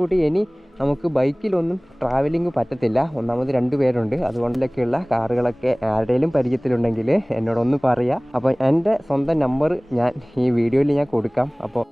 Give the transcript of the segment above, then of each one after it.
കൂട്ടി ഇനി നമുക്ക് ബൈക്കിലൊന്നും ട്രാവലിംഗ് പറ്റത്തില്ല. ഒന്നാമത് രണ്ട് പേരുണ്ട്. അതുകൊണ്ടിലൊക്കെയുള്ള കാറുകളൊക്കെ ആരുടെയും പരിചയത്തിലുണ്ടെങ്കിൽ എന്നോടൊന്ന് പറയുക അപ്പോൾ എന്റെ സ്വന്തം നമ്പർ ഞാൻ ഈ വീഡിയോയിൽ ഞാൻ കൊടുക്കാം. അപ്പോൾ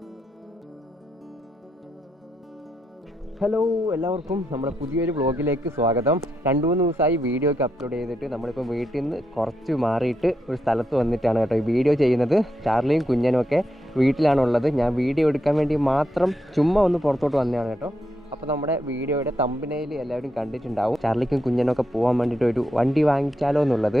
ഹലോ എല്ലാവർക്കും നമ്മുടെ പുതിയൊരു വ്ളോഗിലേക്ക് സ്വാഗതം. രണ്ട് മൂന്ന് ദിവസമായി വീഡിയോ ഒക്കെ അപ്ലോഡ് ചെയ്തിട്ട് നമ്മളിപ്പോൾ വീട്ടിൽ നിന്ന് കുറച്ച് മാറിയിട്ട് ഒരു സ്ഥലത്ത് വന്നിട്ടാണ് കേട്ടോ ഈ വീഡിയോ ചെയ്യുന്നത്. ചാർലിയും കുഞ്ഞനും ഒക്കെ വീട്ടിലാണുള്ളത്. ഞാൻ വീഡിയോ എടുക്കാൻ വേണ്ടി മാത്രം ചുമ്മാ ഒന്ന് പുറത്തോട്ട് വന്നതാണ് കേട്ടോ. അപ്പോൾ നമ്മുടെ വീഡിയോയുടെ തമ്പിനയിൽ എല്ലാവരും കണ്ടിട്ടുണ്ടാവും. ചാർലിക്കും കുഞ്ഞനും ഒക്കെ പോകാൻ വേണ്ടിയിട്ട് ഒരു വണ്ടി വാങ്ങിച്ചാലോ എന്നുള്ളത്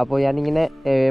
അപ്പോൾ ഞാനിങ്ങനെ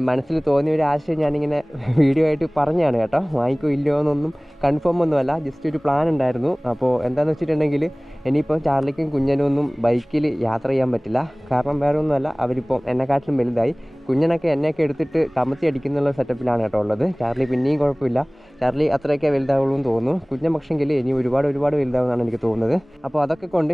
മനസ്സിൽ തോന്നിയ ഒരു ആശയം ഞാനിങ്ങനെ വീഡിയോ ആയിട്ട് പറഞ്ഞതാണ് കേട്ടോ. വാങ്ങിക്കോ ഇല്ലയോ എന്നൊന്നും കൺഫേം ഒന്നുമല്ല. ജസ്റ്റ് ഒരു പ്ലാൻ ഉണ്ടായിരുന്നു. അപ്പോൾ എന്താണെന്ന് വെച്ചിട്ടുണ്ടെങ്കിൽ ഇനിയിപ്പോൾ ചാർലിക്കും കുഞ്ഞനും ഒന്നും ബൈക്കിൽ യാത്ര ചെയ്യാൻ പറ്റില്ല. കാരണം വേറെ ഒന്നുമല്ല അവരിപ്പം എന്നെക്കാട്ടിലും വലുതായി. കുഞ്ഞനൊക്കെ എന്നെയൊക്കെ എടുത്തിട്ട് കമത്തി അടിക്കുന്നുള്ള സെറ്റപ്പിലാണ് കേട്ടോ ഉള്ളത്. ചാർലി പിന്നെയും കുഴപ്പമില്ല. ചാർലി അത്രയൊക്കെ വലുതാവുള്ളൂ എന്ന് തോന്നുന്നു. കുഞ്ഞൻ പക്ഷെങ്കിൽ ഇനി ഒരുപാട് ഒരുപാട് വലുതാവുമെന്നാണ് എനിക്ക് തോന്നുന്നത്. അപ്പോൾ അതൊക്കെ കൊണ്ട്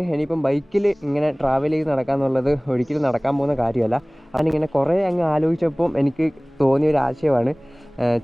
ഇനിയിപ്പം ബൈക്കിൽ ഇങ്ങനെ ട്രാവൽ ചെയ്ത് നടക്കാന്നുള്ളത് ഒരിക്കലും നടക്കാൻ പോകുന്ന കാര്യമല്ല. അവനിങ്ങനെ കുറേ അങ്ങ് ആലോചിച്ചപ്പം എനിക്ക് തോന്നിയ ഒരു ആശയമാണ്.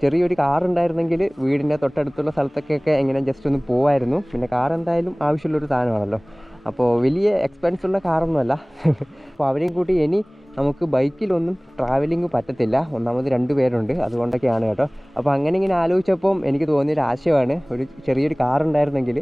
ചെറിയൊരു കാറുണ്ടായിരുന്നെങ്കിൽ വീടിന്റെ തൊട്ടടുത്തുള്ള സ്ഥലത്തൊക്കെ എങ്ങനെ ജസ്റ്റ് ഒന്ന് പോവായിരുന്നു. പിന്നെ കാർ എന്തായാലും ആവശ്യമുള്ളൊരു സാധനമാണല്ലോ. അപ്പോൾ വലിയ എക്സ്പെൻസ് ഉള്ള കാറൊന്നുമല്ല. അപ്പോൾ അവരെയും കൂട്ടി ഇനി നമുക്ക് ബൈക്കിലൊന്നും ട്രാവലിംഗ് പറ്റത്തില്ല. ഒന്നാമത് രണ്ട് പേരുണ്ട്. അതുകൊണ്ടൊക്കെയാണ് കേട്ടോ. അപ്പോൾ അങ്ങനെ ഇങ്ങനെ ആലോചിച്ചപ്പം എനിക്ക് തോന്നിയൊരു ആശയമാണ്. ഒരു ചെറിയൊരു കാറുണ്ടായിരുന്നെങ്കിൽ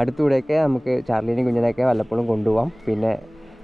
അടുത്തൂടെയൊക്കെ നമുക്ക് ചാർലിനെയും കുഞ്ഞിനെയൊക്കെ വല്ലപ്പോഴും കൊണ്ടുപോകാം പിന്നെ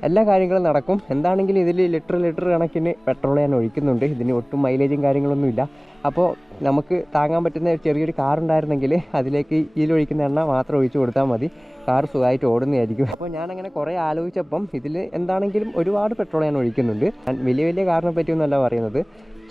എല്ലാ കാര്യങ്ങളും നടക്കും. എന്താണെങ്കിലും ഇതിൽ ലിറ്റർ ലിറ്റർ കണക്കിന് പെട്രോൾ ഞാൻ ഒഴിക്കുന്നുണ്ട്. ഇതിന് ഒട്ടും മൈലേജും കാര്യങ്ങളൊന്നുമില്ല. അപ്പോൾ നമുക്ക് താങ്ങാൻ പറ്റുന്ന ചെറിയൊരു കാർ ഉണ്ടായിരുന്നെങ്കിൽ അതിലേക്ക് ഇതിലൊഴിക്കുന്ന എണ്ണ മാത്രം ഒഴിച്ചു കൊടുത്താൽ മതി. കാർ സുഖമായിട്ട് ഓടുന്നതായിരിക്കും. അപ്പോൾ ഞാനങ്ങനെ കുറേ ആലോചിച്ചപ്പം ഇതിൽ എന്താണെങ്കിലും ഒരുപാട് പെട്രോൾ ഞാൻ ഒഴിക്കുന്നുണ്ട്. ഞാൻ വലിയ വലിയ കാറിനെ പറ്റിയൊന്നുമല്ല പറയുന്നത്.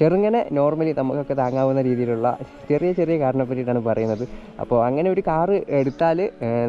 ചെറുങ്ങനെ നോർമലി നമുക്കൊക്കെ താങ്ങാവുന്ന രീതിയിലുള്ള ചെറിയ ചെറിയ കാറിനെ പറ്റിയിട്ടാണ് പറയുന്നത്. അപ്പോൾ അങ്ങനെ ഒരു കാറ് എടുത്താൽ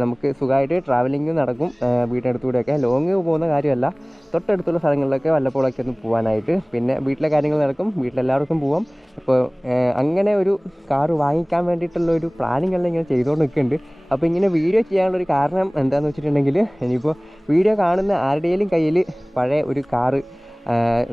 നമുക്ക് സുഖമായിട്ട് ട്രാവലിംഗ് നടക്കും. ഏഹ് വീടിനടുത്തൂടെയൊക്കെ ലോങ് പോകുന്ന കാര്യമല്ല. തൊട്ടടുത്തുള്ള സ്ഥലങ്ങളിലൊക്കെ വല്ലപ്പോഴൊക്കെ ഒന്ന് പോകാനായിട്ട് പിന്നെ വീട്ടിലെ കാര്യങ്ങൾ നടക്കും. വീട്ടിലെല്ലാവർക്കും പോവാം. അപ്പോൾ അങ്ങനെ ഒരു കാറ് വാങ്ങിക്കാൻ വേണ്ടിയിട്ടുള്ള ഒരു പ്ലാനിങ് എല്ലാം ഇങ്ങനെ ചെയ്തുകൊണ്ട് നിൽക്കുന്നുണ്ട് അപ്പോൾ ഇങ്ങനെ വീഡിയോ ചെയ്യാനുള്ളൊരു കാരണം എന്താണെന്ന് വെച്ചിട്ടുണ്ടെങ്കിൽ ഇനിയിപ്പോൾ വീഡിയോ കാണുന്ന ആരുടെയും കയ്യിൽ പഴയ ഒരു കാറ്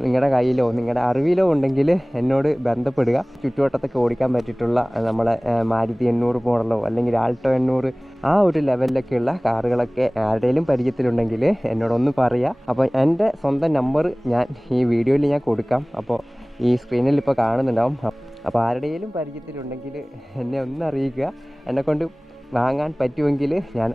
നിങ്ങളുടെ കയ്യിലോ നിങ്ങളുടെ അറിവിലോ ഉണ്ടെങ്കിൽ എന്നോട് ബന്ധപ്പെടുക. ചുറ്റുവട്ടത്തൊക്കെ ഓടിക്കാൻ പറ്റിയിട്ടുള്ള നമ്മളെ മാരുതി എണ്ണൂറ് മോഡലോ അല്ലെങ്കിൽ ആൾട്ടോ എണ്ണൂറ് ആ ഒരു ലെവലിലൊക്കെയുള്ള കാറുകളൊക്കെ ആരുടെയും പരിചയത്തിലുണ്ടെങ്കിൽ എന്നോടൊന്ന് പറയുക അപ്പോൾ എന്റെ സ്വന്തം നമ്പർ ഞാൻ ഈ വീഡിയോയിൽ ഞാൻ കൊടുക്കാം. അപ്പോൾ ഈ സ്ക്രീനിൽ ഇപ്പോൾ കാണുന്നുണ്ടാവും. അപ്പോൾ ആരുടെയും പരിചയത്തിലുണ്ടെങ്കിൽ എന്നെ ഒന്ന് അറിയിക്കുക. എന്നെക്കൊണ്ട് വാങ്ങാൻ പറ്റുമെങ്കിൽ ഞാൻ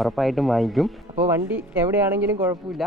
ഉറപ്പായിട്ടും വാങ്ങിക്കും. അപ്പോൾ വണ്ടി എവിടെയാണെങ്കിലും കുഴപ്പമില്ല.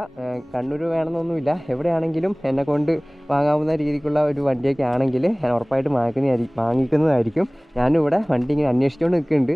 കണ്ണൂർ വേണമെന്നൊന്നുമില്ല. എവിടെയാണെങ്കിലും എന്നെ കൊണ്ട് വാങ്ങാവുന്ന രീതിക്കുള്ള ഒരു വണ്ടിയൊക്കെ ആണെങ്കിൽ ഞാൻ ഉറപ്പായിട്ടും വാങ്ങിക്കുന്നതായിരിക്കും വാങ്ങിക്കുന്നതായിരിക്കും. ഞാനിവിടെ വണ്ടി ഇങ്ങനെ അന്വേഷിച്ചുകൊണ്ട് നിൽക്കുന്നുണ്ട്.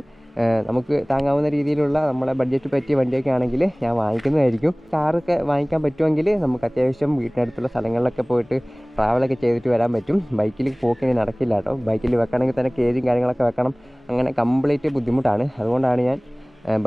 നമുക്ക് താങ്ങാവുന്ന രീതിയിലുള്ള നമ്മളെ ബഡ്ജറ്റ് പറ്റിയ വണ്ടിയൊക്കെ ആണെങ്കിൽ ഞാൻ വാങ്ങിക്കുന്നതായിരിക്കും. കാറൊക്കെ വാങ്ങിക്കാൻ പറ്റുമെങ്കിൽ നമുക്ക് അത്യാവശ്യം വീട്ടിനടുത്തുള്ള സ്ഥലങ്ങളിലൊക്കെ പോയിട്ട് ട്രാവലൊക്കെ ചെയ്തിട്ട് വരാൻ പറ്റും. ബൈക്കിൽ പോക്കിന് നടക്കില്ല കേട്ടോ. ബൈക്കിൽ വെക്കണമെങ്കിൽ തന്നെ കേജും കാര്യങ്ങളൊക്കെ വെക്കണം. അങ്ങനെ കംപ്ലീറ്റ് ബുദ്ധിമുട്ടാണ്. അതുകൊണ്ടാണ് ഞാൻ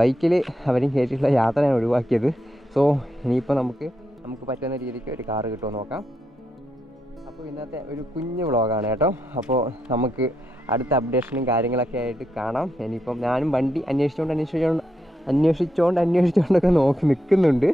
ബൈക്കിൽ അവരും കയറ്റിയിട്ടുള്ള യാത്ര ഞാൻ ഒഴിവാക്കിയത്. സോ ഇനിയിപ്പോൾ നമുക്ക് നമുക്ക് പറ്റുന്ന രീതിക്ക് ഒരു കാറ് കിട്ടുമോ നോക്കാം. അപ്പോൾ ഇന്നത്തെ ഒരു കുഞ്ഞു വ്ളോഗാണ് കേട്ടോ. അപ്പോൾ നമുക്ക് അടുത്ത അപ്ഡേഷനും കാര്യങ്ങളൊക്കെ ആയിട്ട് കാണാം. ഇനിയിപ്പം ഞാനും വണ്ടി അന്വേഷിച്ചുകൊണ്ട് അന്വേഷിച്ചുകൊണ്ട് അന്വേഷിച്ചുകൊണ്ട് അന്വേഷിച്ചുകൊണ്ടൊക്കെ നോക്കി നിൽക്കുന്നുണ്ട്.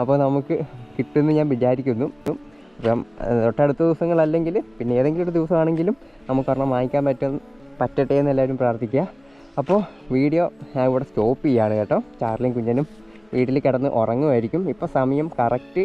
അപ്പോൾ നമുക്ക് കിട്ടുമെന്ന് ഞാൻ വിചാരിക്കുന്നു. അപ്പം തൊട്ടടുത്ത ദിവസങ്ങളല്ലെങ്കിൽ പിന്നെ ഏതെങ്കിലും ഒരു ദിവസമാണെങ്കിലും നമുക്കൊരെണ്ണം വാങ്ങിക്കാൻ പറ്റും പറ്റട്ടെ എന്ന് എല്ലാവരും പ്രാർത്ഥിക്കുക. അപ്പോൾ വീഡിയോ ഞാൻ ഇവിടെ സ്റ്റോപ്പ് ചെയ്യുകയാണ് കേട്ടോ. ചാർലിയും കുഞ്ഞനും വീട്ടിൽ കിടന്ന് ഉറങ്ങുമായിരിക്കും. ഇപ്പോൾ സമയം കറക്റ്റ്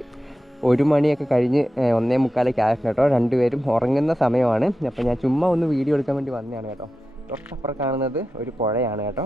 ഒരു മണിയൊക്കെ കഴിഞ്ഞ് ഒന്നേ മുക്കാലൊക്കെ ആയിരുന്നു കേട്ടോ. രണ്ടുപേരും ഉറങ്ങുന്ന സമയമാണ്. അപ്പോൾ ഞാൻ ചുമ്മാ ഒന്ന് വീഡിയോ എടുക്കാൻ വേണ്ടി വന്നതാണ് കേട്ടോ. തൊട്ടപ്പുറം കാണുന്നത് ഒരു പുഴയാണ് കേട്ടോ.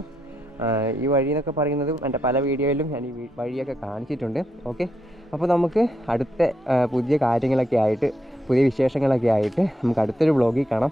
ഈ വഴി എന്നൊക്കെ പറയുന്നത് എന്റെ പല വീഡിയോയിലും ഞാൻ ഈ വഴിയൊക്കെ കാണിച്ചിട്ടുണ്ട്. ഓക്കെ? അപ്പോൾ നമുക്ക് അടുത്ത പുതിയ കാര്യങ്ങളൊക്കെ ആയിട്ട് പുതിയ വിശേഷങ്ങളൊക്കെ ആയിട്ട് നമുക്ക് അടുത്തൊരു വ്ളോഗിൽ കാണാം.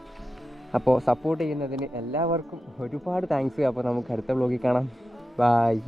അപ്പോൾ സപ്പോർട്ട് ചെയ്യുന്നതിന് എല്ലാവർക്കും ഒരുപാട് താങ്ക്സ് അപ്പോൾ നമുക്ക് അടുത്ത വ്ളോഗിൽ കാണാം. ബായ്